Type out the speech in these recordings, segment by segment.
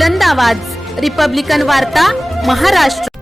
बुलंद आवाज. रिपब्लिकन वार्ता महाराष्ट्र.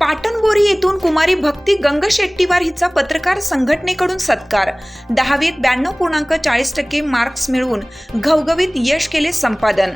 पाटणबोरी येथून कुमारी भक्ती गंगशेट्टीवार हिचा पत्रकार संघटनेकडून सत्कार. दहावीत ब्याण्णव पूर्णांक चाळीस टक्के मार्क्स मिळवून घवघवीत यश केले संपादन.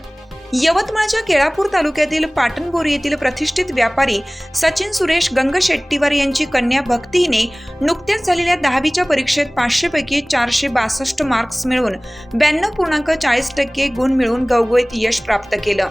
यवतमाळच्या केळापूर तालुक्यातील पाटणबोरी येथील प्रतिष्ठित व्यापारी सचिन सुरेश गंगशेट्टीवार यांची कन्या भक्तीने नुकत्याच झालेल्या दहावीच्या परीक्षेत पाचशेपैकी चारशे बासष्ट मार्क्स मिळवून ब्याण्णव पूर्णांक चाळीस टक्के गुण मिळवून गवगवीत यश प्राप्त केलं.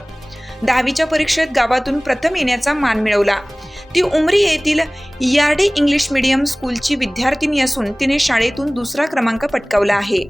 दहावीच्या परीक्षेत गावातून प्रथम येण्याचा मान मिळवला. ती उमरी येथील यार्डी इंग्लिश मीडियम स्कूलची विद्यार्थिनी असून तिने शाळेतून दुसरा क्रमांक पटकावला आहे.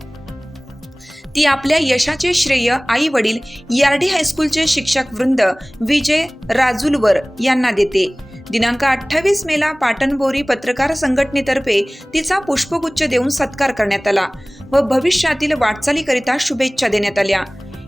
ती आपल्या यशाचे श्रेय आई वडील यार्डी हायस्कूलचे शिक्षक वृंद विजय राजुलवर यांना देते. दिनांक अठ्ठावीस मेला पाटणबोरी पत्रकार संघटनेतर्फे तिचा पुष्पगुच्छ देऊन सत्कार करण्यात आला व भविष्यातील वाटचालीकरिता शुभेच्छा देण्यात आल्या.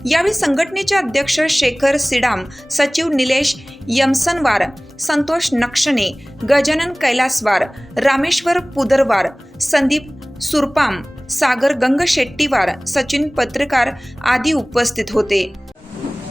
यावेळी संघटनेचे अध्यक्ष शेखर सिडाम सचिव निलेश यमसनवार संतोष नक्षणे गजानन कैलासवार रामेश्वर पुदरवार संदीप सुरपाम सागर गंगशेट्टीवार सचिन पत्रकार आदी उपस्थित होते.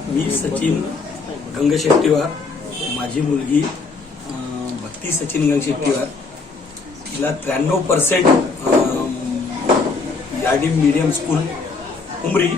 मी सचिन गंगशेट्टीवार माझी मुलगी भक्ती सचिन गंगशेट्टीवार. तिला त्र्याण्णव पर्सेंट मीडियम स्कूल उमरी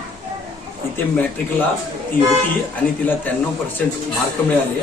तिथे मॅट्रिकला ती होती आणि तिला त्र्याण्णव पर्सेंट मार्क मिळाले.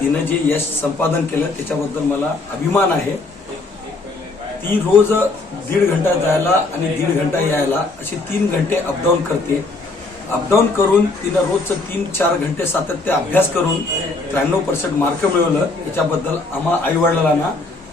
तिनं जे यश संपादन केलं त्याच्याबद्दल मला अभिमान आहे. ती रोज दीड घंटा जायला आणि दीड घंटा यायला असे तीन घंटे अपडाऊन करते. अपडाऊन करून तिनं रोजचं तीन चार घंटे सातत्य अभ्यास करून त्र्याण्णव पर्सेंट मार्क मिळवलं. त्याच्याबद्दल आम्हा आईवडिलांना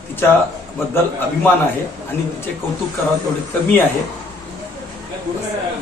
तिच्याबद्दल अभिमान आहे आणि तिचे कौतुक करावं तेवढे कमी आहे.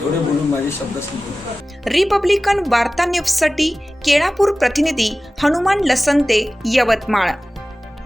एवढे बोलून माझे शब्द संपले. रिपब्लिकन वार्ता न्यूजसाठी केळापूर प्रतिनिधी हनुमान लसंते यवतमाळ.